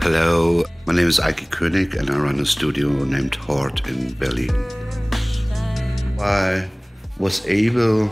Hello, my name is Eike König and I run a studio named Hort in Berlin. I was able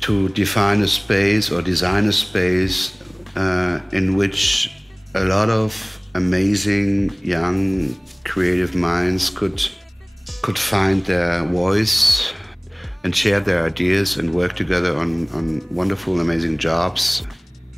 to define a space or design a space uh, in which a lot of amazing young creative minds could could find their voice and share their ideas and work together on, on wonderful amazing jobs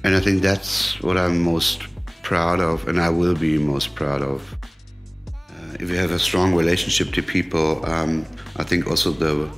and i think that's what i'm most proud of and i will be most proud of uh, if you have a strong relationship to people um, i think also the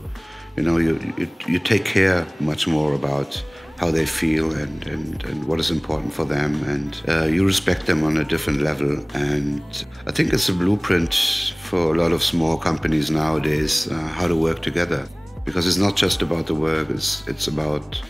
you know you, you, you take care much more about how they feel and, and, and what is important for them. And uh, you respect them on a different level. And I think it's a blueprint for a lot of small companies nowadays uh, how to work together. Because it's not just about the work, it's, it's about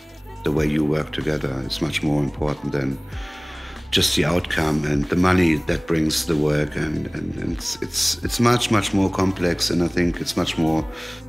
the way you work together. It's much more important than just the outcome and the money that brings the work and, and, and, it's, it's it's much much more complex and I think it's much more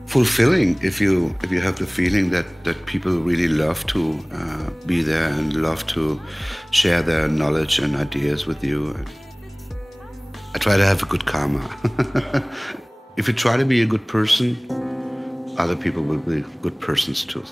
fulfilling if you if you have the feeling that that people really love to uh, be there and love to share their knowledge and ideas with you. I try to have a good karma. if you try to be a good person, other people will be good persons too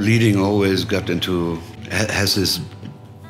leading always got into has this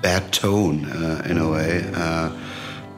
bad tone uh, in a way. Uh,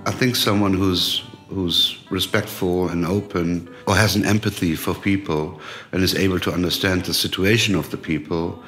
I think someone who's who's respectful and open or has an empathy for people and is able to understand the situation of the people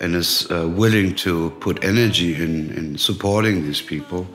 and is uh, willing to put energy in, in supporting these people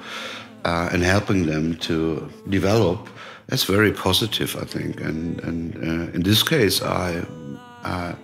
uh, and helping them to develop that's very positive i think and, and uh, in this case i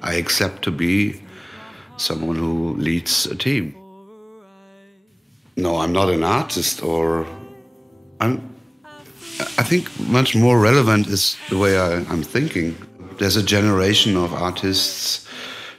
i accept to be someone who leads a team. No, I'm not an artist, or I'm. I think much more relevant is the way I, am thinking. There's a generation of artists,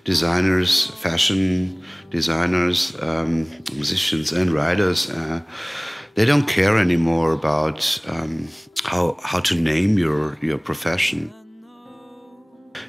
designers, fashion designers, um, musicians, and writers. Uh, they don't care anymore about um, how how to name your your profession.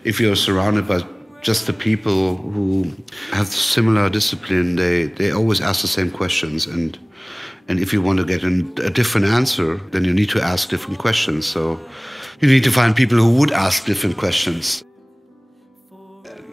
If you're surrounded by just the people who have similar discipline, they, they always ask the same questions. And, and if you want to get an, a different answer, then you need to ask different questions. So you need to find people who would ask different questions.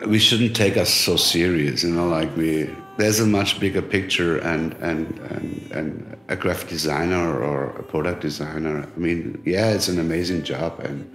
We shouldn't take us so serious, you know, like we, there's a much bigger picture and, and, and, and a graphic designer or a product designer. I mean, yeah, it's an amazing job and,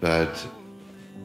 but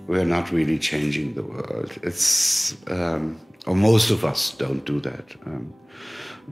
we're not really changing the world. It's, um, or most of us don't do that. Um,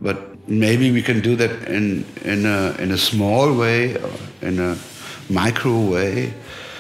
but maybe we can do that in, in, a, in a small way, in a micro way,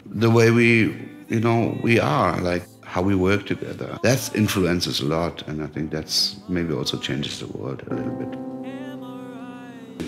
the way we, you know, we are, like how we work together. That influences a lot, and I think that's maybe also changes the world a little bit.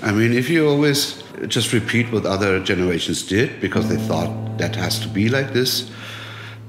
I mean, if you always just repeat what other generations did because they thought that has to be like this,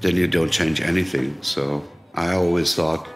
then you don't change anything. So I always thought,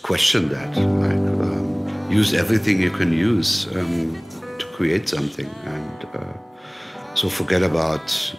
question that, like um, use everything you can use um, to create something, and uh, so forget about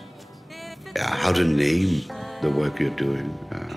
yeah, how to name the work you're doing. Uh,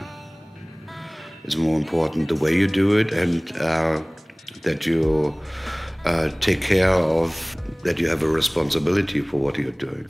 it's more important the way you do it and uh, that you uh, take care of that you have a responsibility for what you're doing.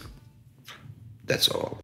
That's all.